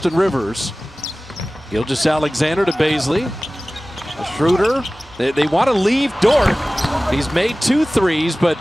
Austin Rivers. Gilgeous-Alexander to Bazley. Schroeder. They, they want to leave Dort. He's made two threes, but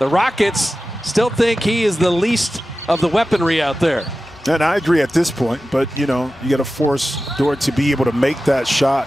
the Rockets still think he is the least of the weaponry out there. And I agree at this point, but you know, you got to force Dort to be able to make that shot.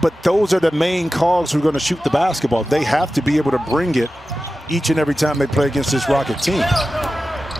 But those are the main calls who are going to shoot the basketball. They have to be able to bring it each and every time they play against this Rocket team.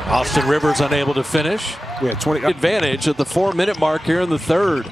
Austin Rivers unable to finish. We had 20 uh, advantage at the four minute mark here in the third.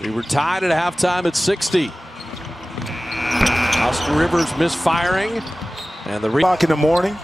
We were tied at halftime at 60. Austin Rivers misfiring. And the o'clock in the morning.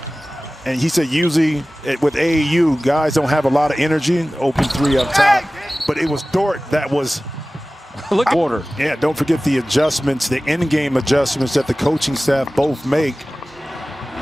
And he said usually eh, with AAU, guys don't have a lot of energy. Open three up top. But it was Dort that was Look order. Yeah, don't forget the adjustments, the in-game adjustments that the coaching staff both make.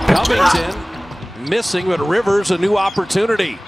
Covington missing, but Rivers a new opportunity.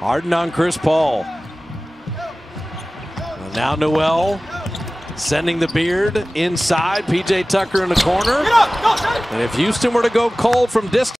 Harden on Chris Paul. And now Noel sending the beard inside. PJ Tucker in the corner. And if Houston were to go cold from distance.